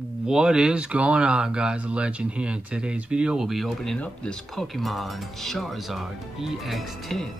What is going on guys, Legend here. In today's video, we'll be opening up this Pokemon Charizard EX tin.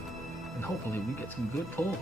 And hopefully we get some good pulls.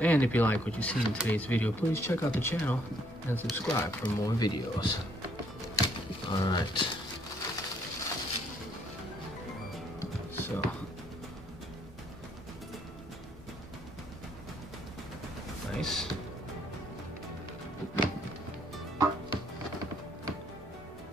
And if you like what you see in today's video, please check out the channel and subscribe for more videos. Alright. So. Nice.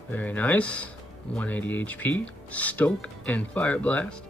Very nice. 180 HP, Stoke, and Fire Blast.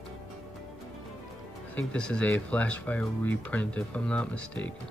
I think this is a Flash Fire reprint if I'm not mistaken.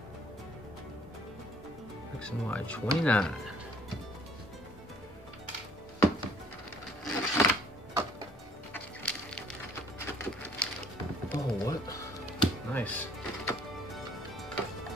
X and Y 29. Oh, what? Nice.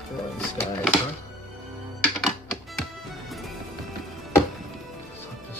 Throwing skies,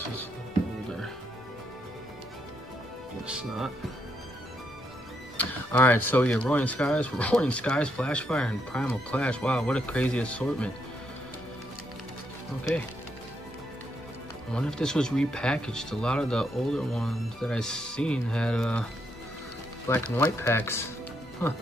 this was older. It's not. Alright, so yeah, Roaring Skies, Roaring Skies, Flashfire, and Primal Clash. Wow, what a crazy assortment. Okay. I wonder if this was repackaged. A lot of the older ones that I've seen had uh, black and white packs. Huh.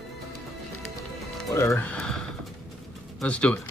Whatever. Let's do it.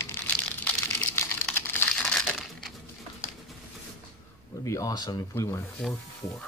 Would be awesome if we went four for four.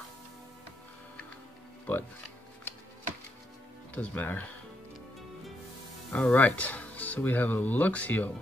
But it doesn't matter. All right, so we have a Luxio,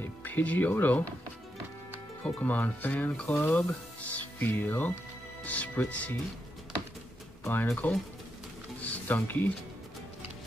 a Pidgeotto, Pokemon Fan Club, Spheal, Spritzee, Binacle, Stunky,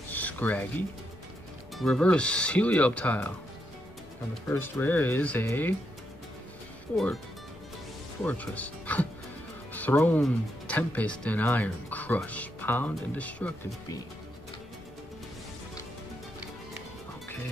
Scraggy, Reverse Helioptile. And the first rare is a Fort Fortress. Throne, Tempest and Iron, Crush, Pound, and Destructive Beam. Okay.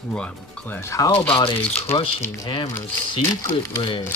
Primal Clash. How about a Crushing Hammer Secret Rare?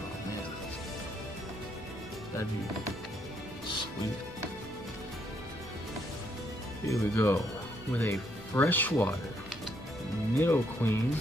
Oh man. That'd be sweet. Here we go. With a Freshwater, Nidoqueen,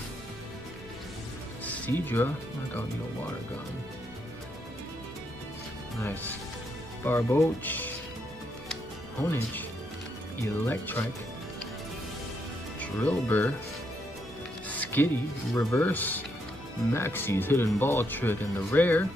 Seadra, knockout need a water gun. Nice. Barboach, Honedge, Electrike, Drillbur, Skitty, Reverse, Maxie's Hidden Ball Trick, and the rare,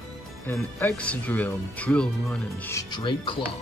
and Excadrill, Drill Run, and Straight Claw.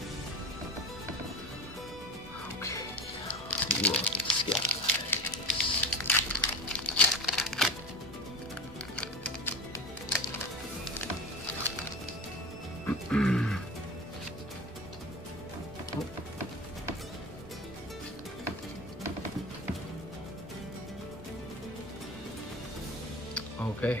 Okay,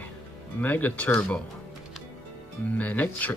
Mega Turbo, Manectric,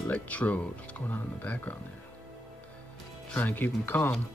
Electrode. What's going on in the background there? Try and keep them calm.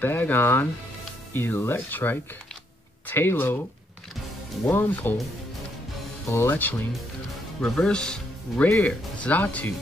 Bagon, Electrike, Taillow, Wurmple, Fletchling, Reverse Rare, Xatu,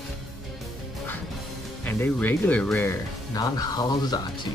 and a regular rare, non-holo Xatu.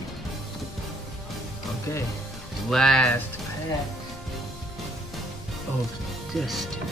Okay, last pack of Destiny.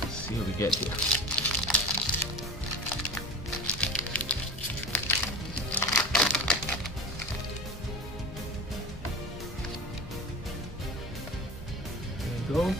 Let's see what we get here. There we go.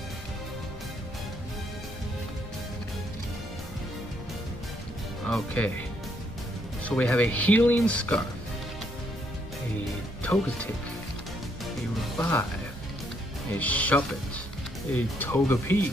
Okay, so we have a Healing Scarf, a Togetic, a Revive, a Shuppet, a Togepi,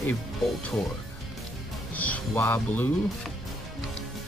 a Voltorb, Swablu,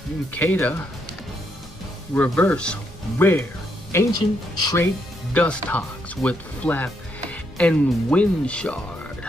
Unkata, Reverse, Rare, Ancient Trait Dustox with Flap and Wind Shard.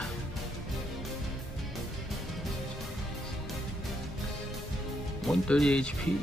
One thirty HP.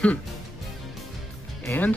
Hmm. And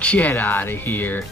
get out of here.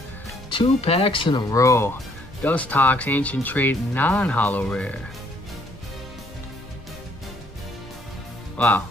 Two packs in a row. Dustox Ancient Trait non-holo rare. Wow.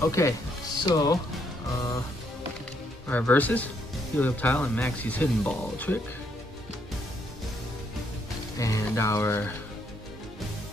Okay, so uh, our verses, Helioptile and Maxie's Hidden Ball trick. And our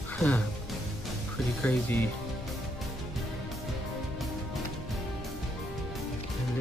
huh, pretty crazy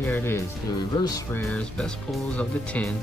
there it is, the reverse rares, best pulls of the tin.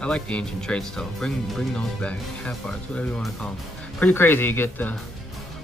I like the ancient traits though. Bring bring those back. Half arts, whatever you want to call them. Pretty crazy you get the,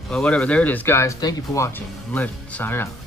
well whatever, there it is guys. Thank you for watching. I'm Legend, signing out.